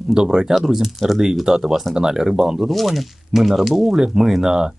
Доброго дня, друзі! Радий вітати вас на каналі Рибалом Задоволення. Ми на риболовлі, ми на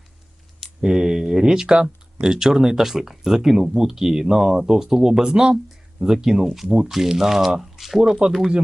е, річка е, Чорний Ташлик. Закинув будки на товстоло без дна, закинув будки на коропа, друзі,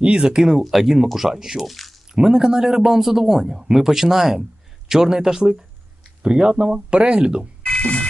і закинув один макушак. Що? Ми на каналі Рибалом Задоволення. Ми починаємо. Чорний ташлик. Приятного перегляду.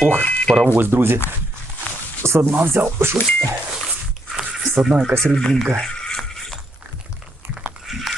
Ох, паровоз, друзі. Дна взяв щось. З дна якась рибинка.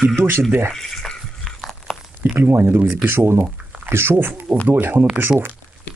І дощ іде. І клювання, друзі, пішов воно. Пішов вдоль, воно пішов.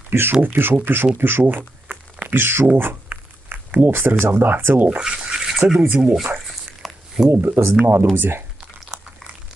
Пішов, пішов, пішов, пішов. Пішов. Лобстер взяв, да, це лоб. Це, друзі, лоб. Лоб з дна, друзі.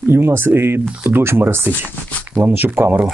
І у нас е, дощ моросить. Головне, щоб камеру.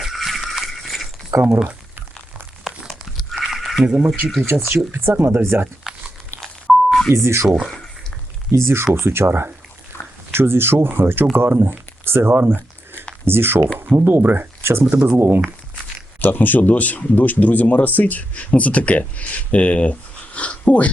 Камеру. Не замочити. Зараз підсак треба взяти. І зійшов. І зійшов сучара. Що зійшов, гачок гарний, все гарне. Зійшов. Ну добре, зараз ми тебе зловимо. Так, ну що, дощ, дощ, друзі, моросить. Ну це таке. Е, ой,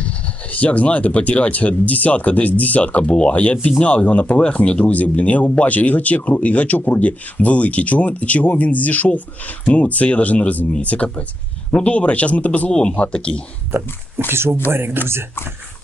як знаєте, потеряти десятка, десь десятка була. Я підняв його на поверхню, друзі, блін. Я його бачив, і гачок, і гачок вроді великий. Чого, чого він зійшов? Ну, це я навіть не розумію. Це капець. Ну добре, зараз ми тебе зловимо, гад такий. Так, пішов берег, друзі.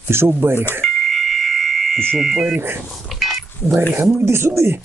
Пішов берег. Пішов берег. Берег, а ну йди сюди.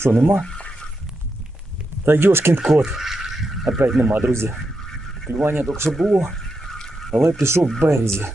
Що, нема? Та йошкін кот. Опять нема, друзі. Клювання тільки що було, але пішов в березі.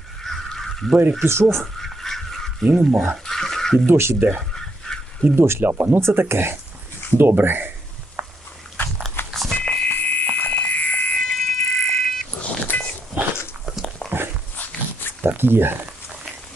Берег пішов і нема. І дощ іде. І дощ ляпа. Ну це таке. Добре. Так, є.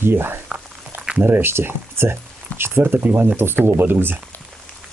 Є. Нарешті. Це четверте клювання товстолоба, друзі.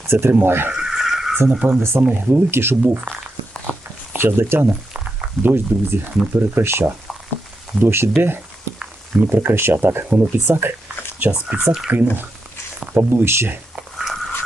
Це тримає. Це, напевно, саме великий, що був. Зараз дотягне. Дощ, друзі, не перекраща. Дощ іде, не прекраща. Так, воно підсак. Зараз підсак кину поближче.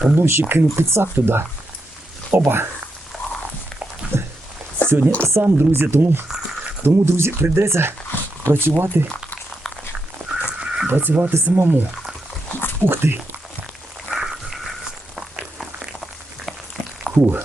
Поближче кину підсак туди. Опа. Сьогодні сам, друзі, тому, тому друзі, прийдеться працювати працювати самому. Ух ти. Фу.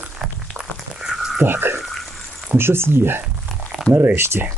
Так. Ну щось є. Нарешті.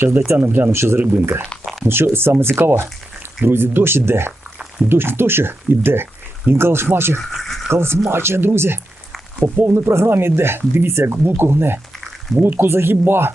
Зараз дотягнемо, глянемо, що за рибинка. Ну що саме цікаве, друзі, дощ іде. І дощ не то, що іде. Він калашмаче, калашмаче, друзі. По повній програмі йде. Дивіться, як будку гне. Будку загіба.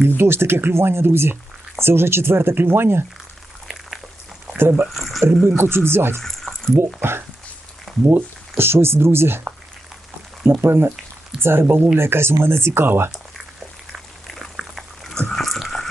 І в дощ таке клювання, друзі. Це вже четверте клювання. Треба рибинку цю взяти. Бо, бо щось, друзі, напевне, ця риболовля якась у мене цікава.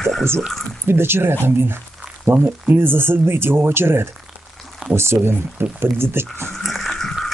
Так, ось під очеретом він. Головне, не засадить його в очерет. Ось він. під-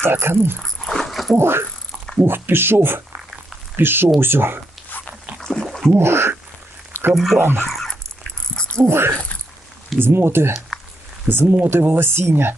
Так, а ну. Ух, ух, пішов. Пішов ось. Ух, кабан. Ух, змоти, змоти волосіння.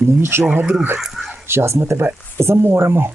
Ну нічого, друг. Зараз ми тебе заморимо.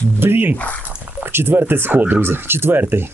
Блін! Четвертий сход, друзі. Четвертий.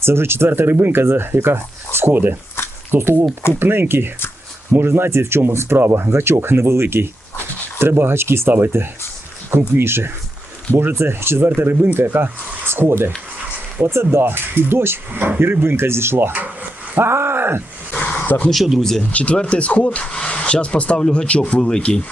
Це вже четверта рибинка, яка сходить. То слово крупненький. Може, знаєте, в чому справа? Гачок невеликий. Треба гачки ставити крупніше. Боже, це четверта рибинка, яка сходить. Оце да. І дощ, і рибинка зійшла. А! Так, ну що, друзі, четвертий сход. Зараз поставлю гачок великий.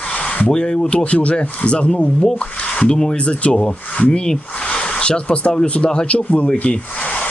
Бо я його трохи вже загнув в бок. Думаю, із-за цього. Ні. Зараз поставлю сюди гачок великий.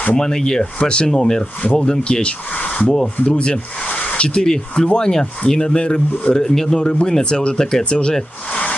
У мене є перший номер Golden Catch. Бо, друзі, чотири клювання і ні одної рибини це вже таке. Це вже,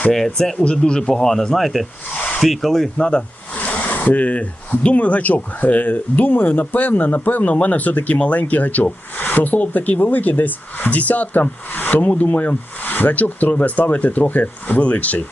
е, це вже дуже погано. Знаєте, ти коли треба думаю, гачок. Е, думаю, напевно, напевно, у мене все-таки маленький гачок. То слово такий великий, десь десятка. Тому думаю, гачок треба ставити трохи великший.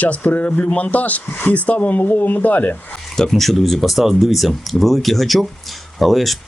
Зараз перероблю монтаж і ставимо ловимо далі. Так, ну що, друзі, поставив, дивіться, великий гачок, але ж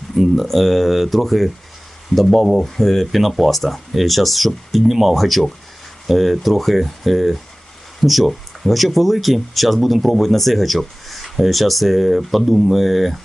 е, трохи додав е, пінопласта. Зараз, щоб піднімав гачок. Е, трохи. Е, ну що, гачок великий, зараз будемо пробувати на цей гачок. Зараз подум, е,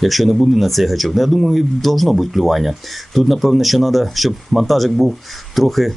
якщо не буде на цей гачок. Ну, Я думаю, должно бути клювання. Тут, напевно, що треба, щоб монтажик був трохи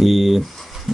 і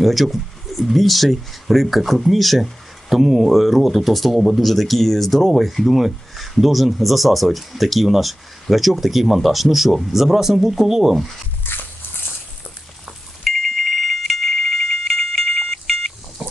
гачок більший, рибка крупніше. Тому е, рот у товстолоба дуже такий здоровий. Думаю, должен засасувати такий у наш гачок, такий монтаж. Ну що, забрасуємо будку, ловимо.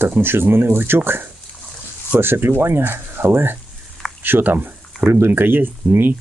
Так, ну що, змінив гачок. Перше клювання, але що там? Рибинка є? Ні.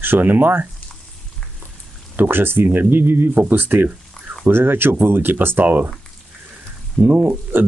Що, нема? Тільки що свінгер бі-бі-бі попустив. Уже гачок великий поставив. Ну, е,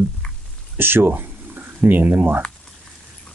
що? Ні, нема.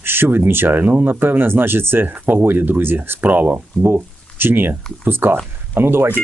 Що відмічаю? Ну, напевне, значить, це в погоді, друзі, справа. Бо чи ні, пуска. А ну давайте.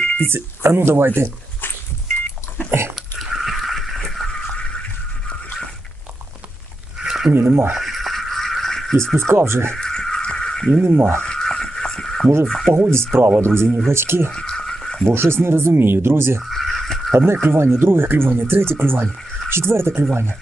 А ну давайте. Ні, нема. І спускав вже. І нема. Може в погоді справа, друзі, не гачки. Бо щось не розумію, друзі. Одне клювання, друге клювання, третє клювання, четверте клювання,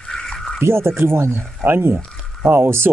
п'яте клювання. А ні. А, ось.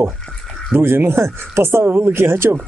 Друзі, ну поставив великий гачок.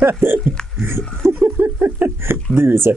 Дивіться.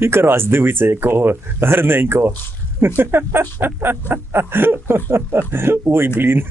І карась дивиться, якого гарненького. Ой, блін.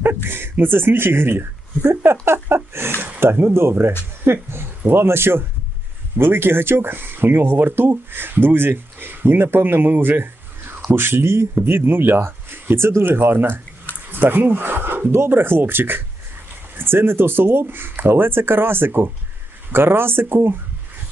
Ну це сміх і гріх. Так, ну добре. Головне, що великий гачок у нього во рту, друзі. І напевно ми вже ушлі від нуля. І це дуже гарно. Так, ну, добре, хлопчик. Це не товстолоб, але це карасику. Карасику,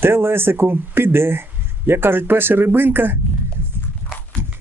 телесику піде. Як кажуть, перша рибинка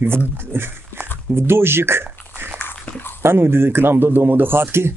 в, в дощик. А ну йди к нам додому до хатки.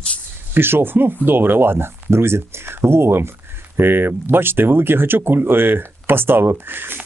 Пішов. Ну, добре, ладно, друзі. Ловим. Е, бачите, великий гачок е, поставив.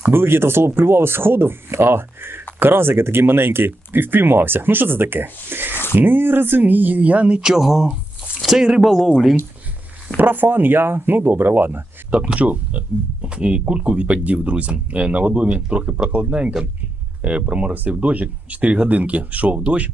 Великий товстолоб клював сходу, а карасик такий маленький і впіймався. Ну що це таке? Не розумію я нічого. Це й риболовлі. Профан я. Ну добре, ладно. Так, ну що, е, куртку відпадів, друзі. Е, На водомі трохи прохладненько. Е, Проморосив дощик. 4 годинки йшов дощ.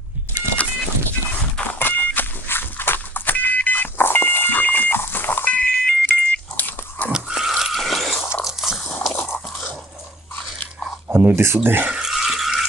А ну йди сюди.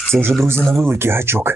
Це вже, друзі, на великий гачок.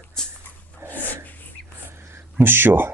Ну що,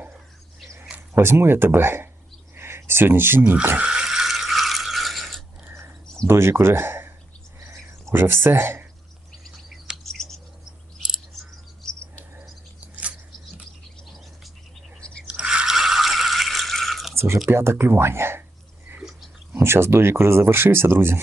возьму я тебе сьогодні чи ні? Дожик уже, уже все. Це вже п'яте клювання. Ну, зараз дожик уже завершився, друзі.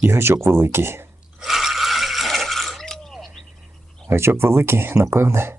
І гачок великий. Гачок великий, напевне,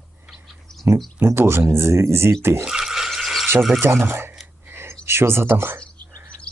не, не должен зійти. Зараз дотягнемо. Що за там?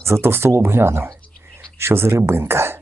За товстолоб глянемо. Що за рибинка.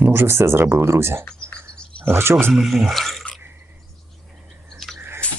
Ну, вже все зробив, друзі. Гачок змінив.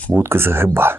Вудка загиба.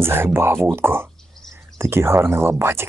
Загиба вудку. Такий гарний лабатик.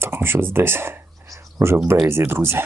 Так, ну щось десь вже в березі, друзі.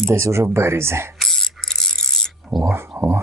Десь уже в березі. О, о.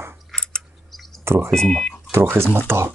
Трохи, зм... трохи змотав.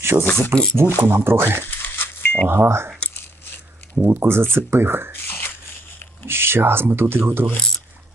Що, зацепив вудку нам трохи. Ага. Вудку зацепив. Щас ми тут його трохи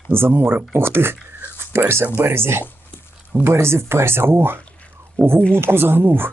заморимо. Ух ти! Вперся в березі. В березі вперся. О! Ого, вудку загнув.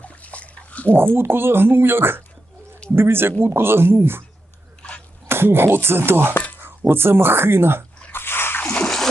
Ух, вудку загнув як. Дивись, як вудку загнув. Ух, оце то. Оце махина.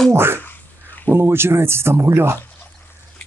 Ух, воно в очереті там гуля.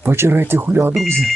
В очереті гуля, друзі.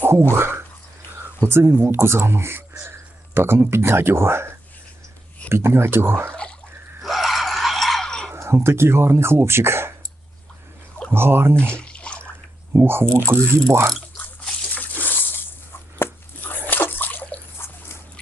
Хух. Оце він вудку загнув. Так, а ну піднять його. Піднять його. Ось такий гарний хлопчик. Гарний. Ух, вудку загіба.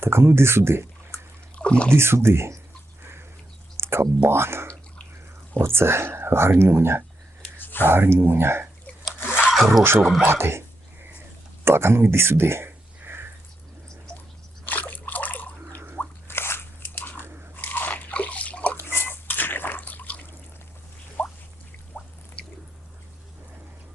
Так, а ну йди сюди. Іди сюди. Кабан. Оце гарнюня. Гарнюня. Хороший лобатий. Так, а ну йди сюди.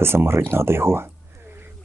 Трохи замарить треба його.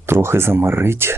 Трохи заморить.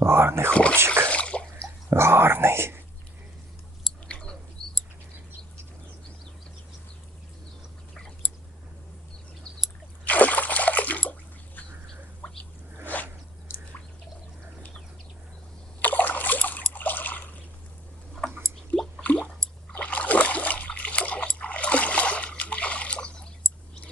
Гарний хлопчик. Гарний.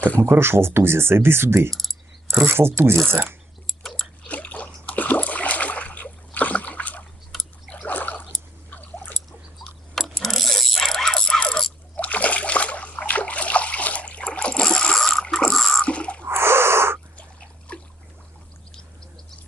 Так, ну хорош волтузиться, іди сюди. Хорош волтузиться.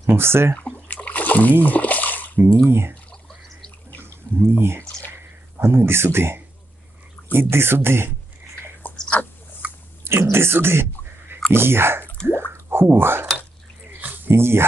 Ну все. Ні. Ні. Ні. А ну іди сюди. Іди сюди. Іди сюди. Є. Ху. Є.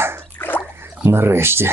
Нарешті.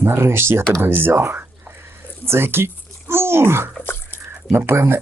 Нарешті я тебе взяв. Це який. Напевне,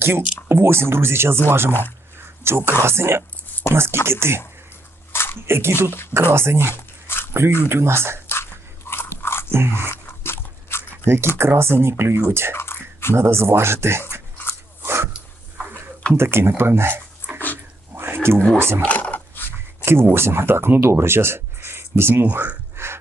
кіл 8, друзі, зараз зважимо. Цього красення. Наскільки ти? Які тут красені клюють у нас. Які красені клюють. Надо зважити. Ну такий, напевне. Кіл 8. Кіл 8. Так, ну добре, зараз візьму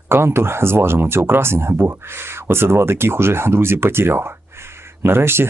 кантур, зважимо цього красення, бо оце два таких уже, друзі, потеряв. Нарешті,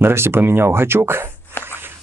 нарешті поміняв гачок,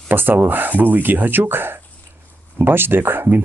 поставив великий гачок. Бачите, як він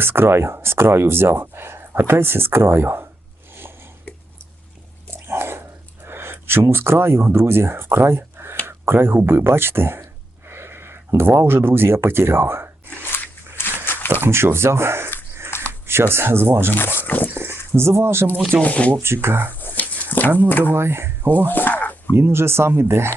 з краю, з краю взяв. Опять з краю. Чому з краю, друзі, в край, в край губи, бачите? Два вже, друзі, я потеряв. Так, ну що, взяв. Зараз зважимо. Зважимо цього хлопчика. А ну давай. О, він уже сам іде.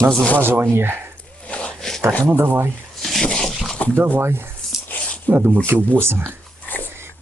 На зважування. Так, а ну давай. Давай. Я думаю, кіл 8.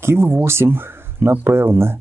Кіл 8, напевне.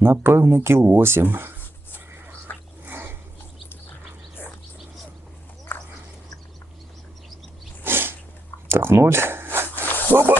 Напевне, кіл 8. Так, 0. Опа.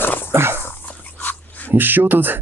І що тут?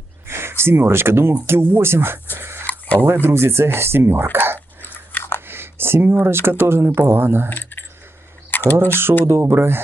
Сімерочка. Думаю, кіл 8. Але, друзі, це сімерка. Сімерочка теж непогана. Хорошо, добре.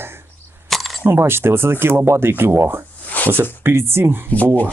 Ну, бачите, оце такий лобатий клював. Оце перед цим було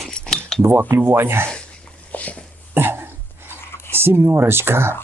два клювання. Сімерочка.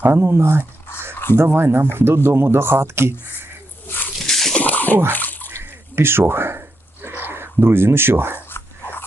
А ну на. Давай нам додому, до хатки. О, пішов. Друзі, ну що,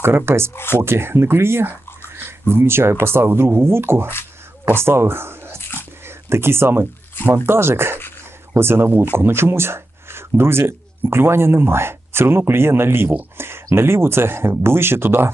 карапець поки не клює. Вмічаю, поставив другу вудку, поставив такий самий монтажик. Ось на вудку. Ну чомусь, друзі, клювання немає. Все одно клює на ліву. На ліву це ближче туди,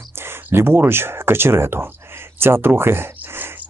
ліворуч качерету. Ця трохи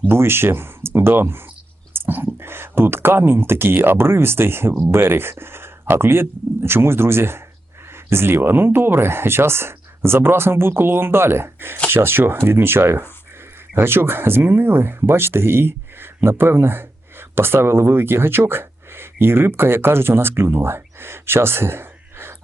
ближче до тут камінь такий обривистий берег, а клює чомусь, друзі, зліва. Ну, добре, зараз забрасуємо будку ловимо далі. Зараз що відмічаю? Гачок змінили, бачите, і, напевне, поставили великий гачок, і рибка, як кажуть, у нас клюнула. Зараз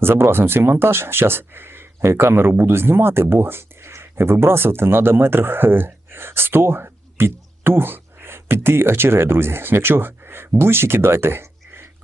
забрасуємо цей монтаж. Зараз камеру буду знімати, бо вибрасувати треба метрів е, 100 під ту під ті очерет, друзі. Якщо ближче кидайте,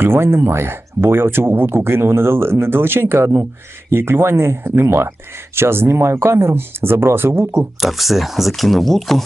клювань немає. Бо я цю вудку кинув недал- недалеченько одну, і клювань не- немає. Зараз знімаю камеру, забрасую вудку. Так, все, закинув вудку.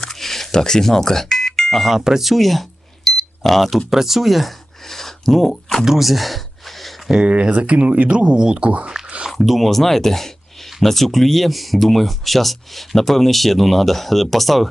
Так, сигналка. Ага, працює. А тут працює. Ну, друзі, е, закинув і другу вудку. Думав, знаєте, на цю клює. Думаю, зараз, напевне, ще одну треба. Поставив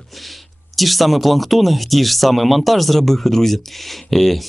ті ж самі планктони, ті ж самий монтаж зробив, друзі. Е,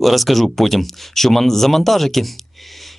розкажу потім, що за монтажики.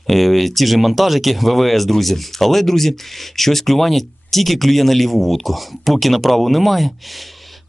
Е, ті ж монтажики ВВС, друзі. Але, друзі, щось клювання тільки клює на ліву вудку. Поки на праву немає.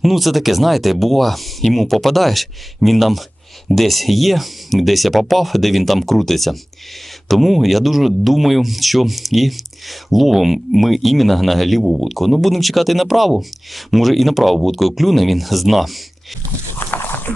Ну, це таке, знаєте, бува, йому попадаєш, він нам десь є, десь я попав, де він там крутиться. Тому я дуже думаю, що і ловимо ми іменно на ліву вудку. Ну, будемо чекати на праву. Може, і на праву вудку клюне він з.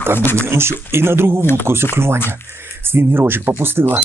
Так, друзі, ну що, і на другу вудку ось клювання. Свінгірочок попустила.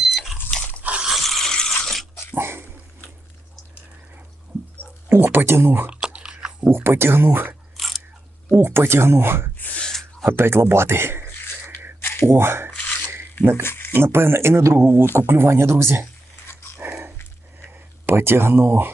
Ух, потягнув. Ух, потягнув. Ух, потягнув. Опять лобатий. О, напевно, і на другу вудку клювання, друзі. Потягнув.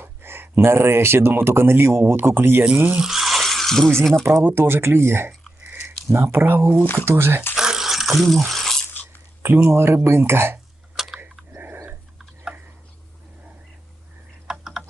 Нарешті, думаю, тільки на ліву вудку клює. Ні. Друзі, і на праву теж клює. На праву вудку теж клюнув. Клюнула рибинка.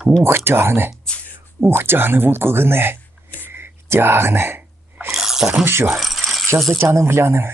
Ух, тягне. Ух, тягне вудку гне. Тягне. Так, ну що, зараз затягнемо, глянемо.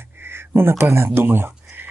Ну, напевне, думаю,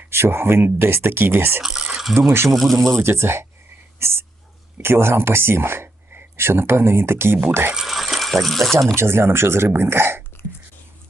що він десь такий весь. Думаю, що ми будемо ловити це кілограм по сім. Що, напевно, він такий буде. Так, дотягнемо, зараз глянемо, що за рибинка.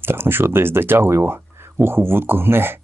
Так, ну що, десь дотягую його. Ух, у вудку. Не.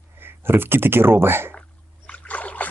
Ривки такі робить.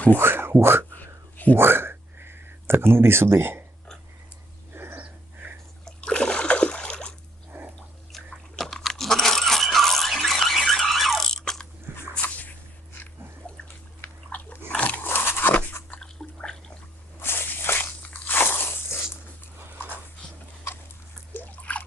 Ух, ух, ух. Так, ну йди сюди.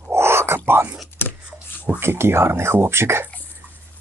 Ух, кабан. Ох, який гарний хлопчик.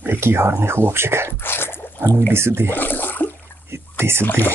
Який гарний хлопчик. А ну йди сюди. Іди сюди.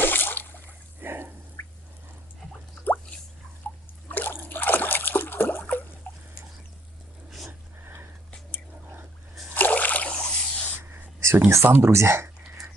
Сьогодні сам, друзі.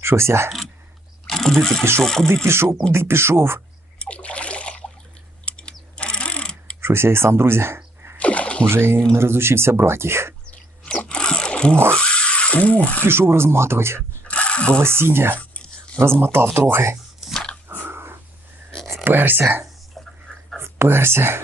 Щось я. Куди ти пішов? Куди пішов? Куди пішов? Щось я і сам, друзі, уже і не розучився брати їх. Ух, ух, пішов розматувати. Волосіння розмотав трохи. Вперся. Вперся.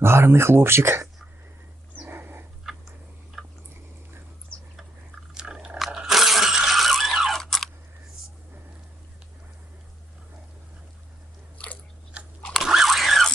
Гарний хлопчик.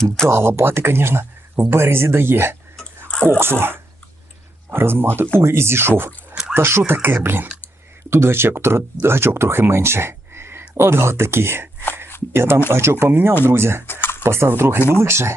Да, лопати, звісно, в березі дає. Коксу. Розматує. Ой, і зійшов. Та що таке, блін? Тут гачок, гачок трохи менше. От гад такий. Я там гачок поміняв, друзі. Поставив трохи великше,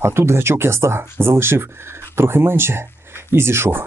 а тут гачок я ста- залишив трохи менше і зійшов.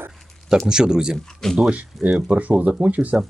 Так, ну що, друзі, дощ е, пройшов, закінчився.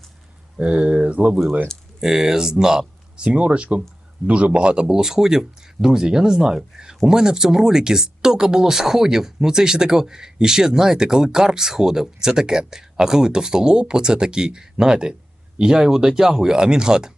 Е, зловили е, з дна сімерочку. Дуже багато було сходів. Друзі, я не знаю. У мене в цьому роликі стільки було сходів. Ну це ще таке. І ще, знаєте, коли карп сходив, це таке. А коли товстолоб, оце такий, знаєте, я його дотягую, а він гад.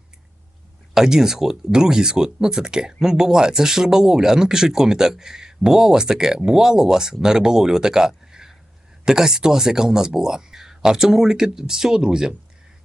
Один сход, другий сход. Ну це таке. Ну буває, це ж риболовля. А ну пишіть в коментах. Бувало у вас таке? Бувало у вас на риболовлі така Така ситуація, яка у нас була. А в цьому роликі все, друзі.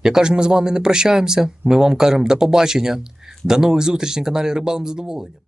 Я кажу, ми з вами не прощаємося. Ми вам кажемо до побачення, до нових зустрічей на каналі Рибалом задоволенням.